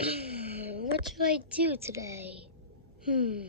what should I do today? Hmm.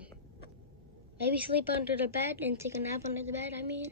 Maybe sleep under the bed and take a nap under the bed, I mean.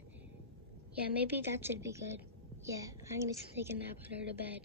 Yeah, maybe that should be good. Yeah, I'm gonna take a nap under the bed.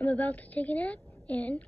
I'm about to take a nap and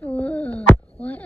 Whoa, what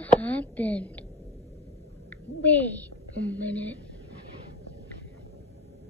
happened? Wait a minute.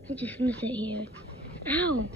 I'm just gonna sit here. Ow!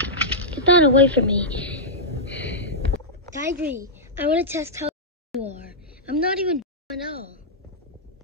Get that away from me. Tigry, I wanna test how you are. I'm not even know.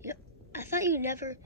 No, I thought you never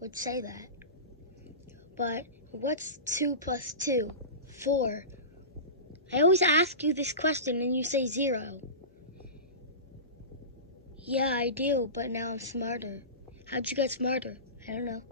would say that. But what's two plus two? Four. I always ask you this question and you say zero. Yeah, I do, but now I'm smarter. How'd you get smarter? I don't know.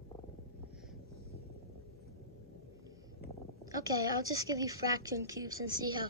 Okay, I'll just give you fraction cubes and see how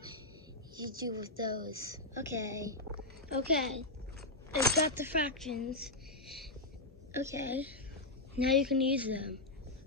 you do with those. Okay. Okay. I've got the fractions. Okay. Now you can use them.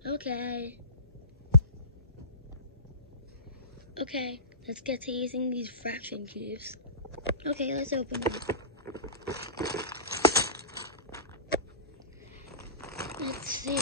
Okay. Okay, let's get to using these fraction cubes. Okay, let's open them. Let's see.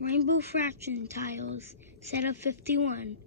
Rainbow fraction tiles, set of 51.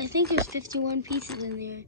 I think there's 51 pieces in there,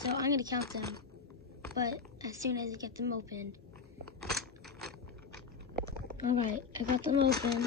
so I'm gonna count them. But as soon as I get them open. Alright, I got them open.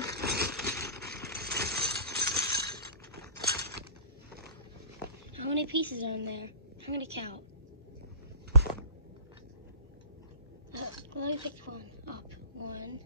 How many pieces are in there? I'm gonna count. Uh, let me pick. One,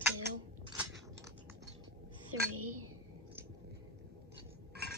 two, three,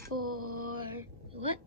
four. What?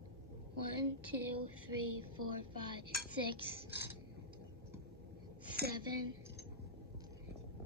One, two, three, four, five, six, seven,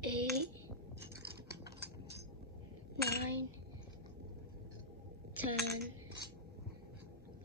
eight, nine, ten,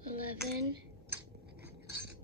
eleven,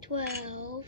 twelve.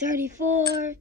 34,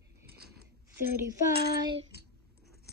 35,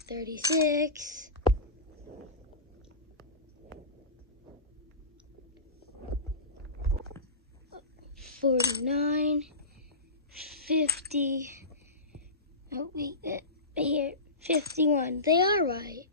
36, Forty-nine, fifty. Oh wait, uh, here, fifty-one. They are right.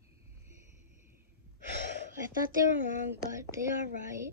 I thought they were wrong, but they are right.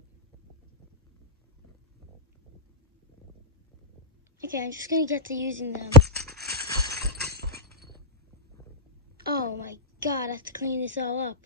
Okay, I'm just gonna get to using them. Oh my god, I have to clean this all up.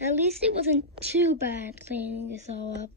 At least it wasn't too bad cleaning this all up.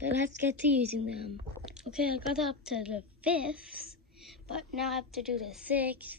But let's get to using them. Okay, I got up to the fifth, but now I have to do the sixth,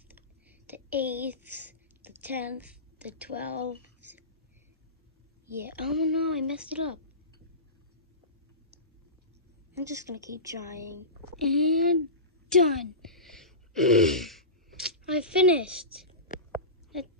the eighth, the tenth, the twelfth. Yeah, oh no, I messed it up. I'm just gonna keep trying. And done. I finished.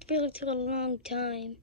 Really took a long time.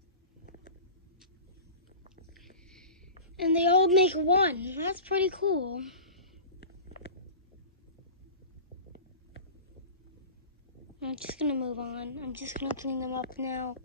And they all make one. That's pretty cool. I'm just gonna move on. I'm just gonna clean them up now.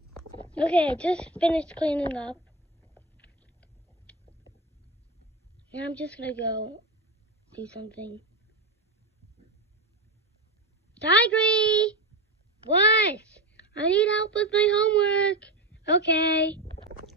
Okay, I just finished cleaning up. Now I'm just gonna go do something. Tigry! What? I need help with my homework. Okay.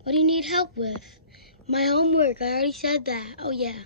What do you need help with? My homework. I already said that. Oh, yeah.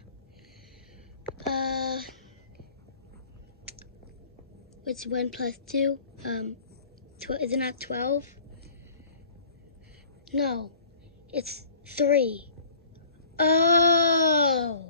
Uh, what's 1 plus 2? Um, tw- isn't that 12? No, it's 3. Oh!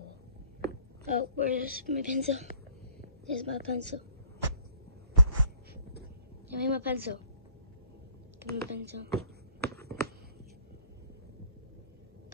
Oh, where's my pencil? There's my pencil. Give me my pencil. Give pencil.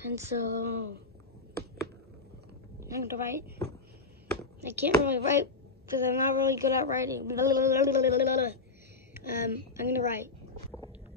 Pencil. I'm gonna write. I can't really write because I'm not really good at writing. Um, I'm gonna write.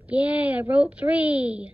Yay, I wrote three.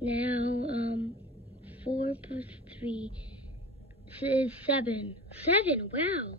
Now, um, four plus three is seven. Seven, wow.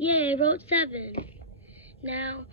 Yay, I wrote seven. Now,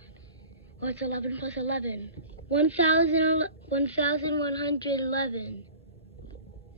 what's 11 plus 11? 1,111. 1,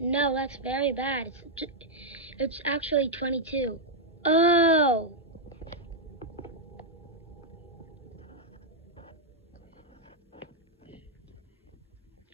no, that's very bad. It's, it's actually 22. Oh!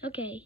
Okay.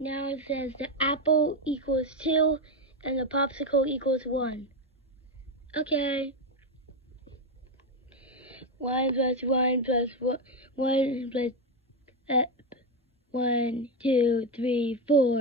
Now it says the apple equals 2 and the popsicle equals 1. Okay. 1 plus 1 plus 1, 1 plus uh, 1, 2, 3, 4.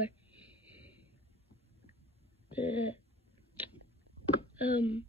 Uh, um,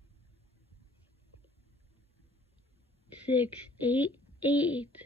six, eight, eight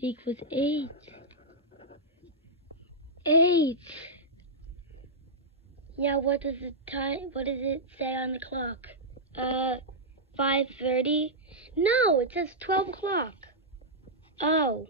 equals eight. Eight. Now, what does the time? What does it say on the clock? Uh, five thirty. No, it says twelve o'clock. Oh.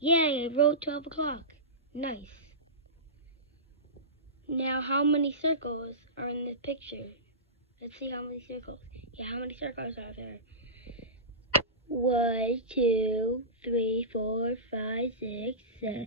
Yay, I wrote 12 o'clock. Nice. Now, how many circles are in this picture? Let's see how many circles. Yeah, how many circles are there? One, two, three, four, five, six, seven.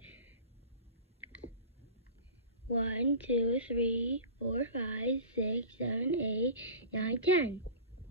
One, two, three, four, five, six, seven, eight, nine, ten.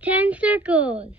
Ten circles!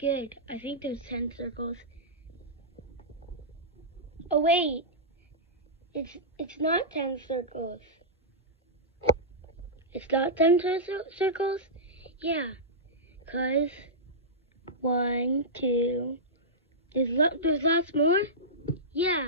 Good. I think there's 10 circles. Oh, wait. It's, it's not 10 circles. It's not 10 circles? Yeah. Because one, two, there's, lo there's lots more? Yeah.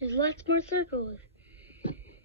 There's lots more circles.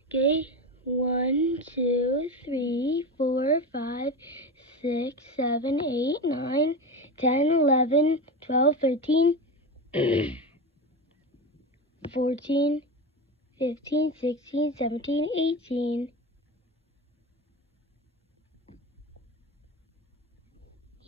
Okay. One, two, three, four, five, six, seven, eight, nine, ten, eleven, twelve, thirteen, fourteen, fifteen, sixteen, seventeen, eighteen.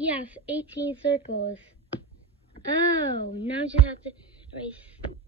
Yes, 18 circles. Oh, now you have to erase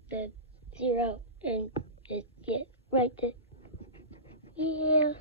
the zero and just get right to, yeah.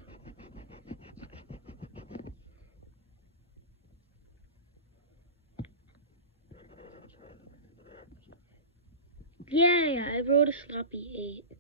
Yeah, I wrote a sloppy 8.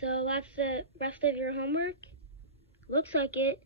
So that's the rest of your homework? Looks like it.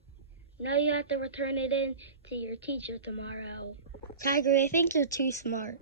Now you have to return it in to your teacher tomorrow. Tiger, I think you're too smart.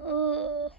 Oh,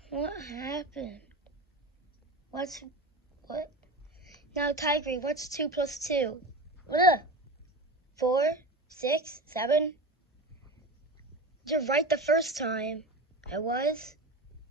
What's what? Now, Tiger, what's two plus two? Ugh. Four, six, seven. You're right the first time. I was.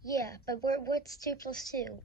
Yeah, but what's two plus two?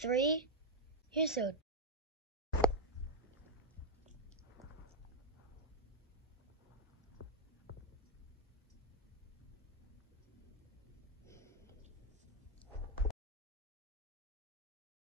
Three. You're so